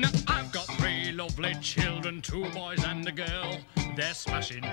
Now I've got three lovely children, two boys and a girl. They're smashing.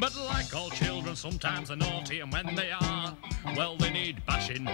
But like all children, sometimes they're naughty, and when they are, well, they need bashing.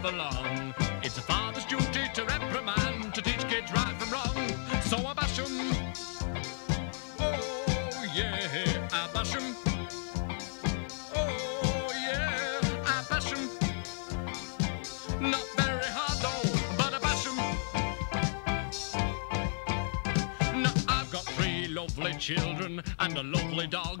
Children and a lovely dog,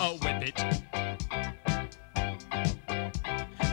a whippet.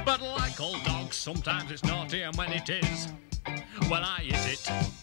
But like all dogs, sometimes it's naughty, and when it is, well, I it. It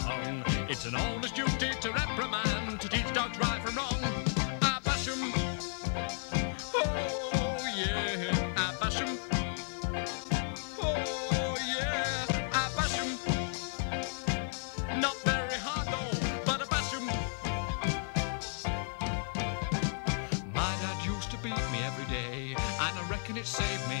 I reckon it saved me.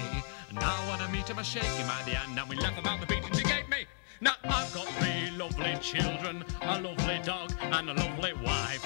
Now when I meet him, I shake him by the hand, and we laugh about the beatings he gave me. Now I've got three lovely children, a lovely dog, and a lovely wife.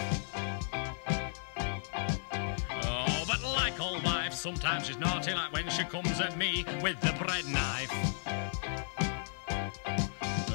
Oh, but like all wives, sometimes she's naughty, like when she comes at me with the bread knife.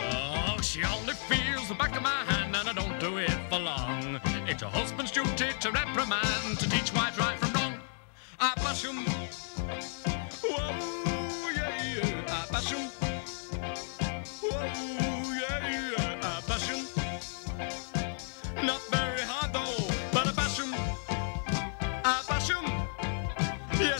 Oh, she only feels the back of my hand, and I don't do it for long. It's a husband's duty to reprimand, to teach wives right from wrong. Ah, I bash 'em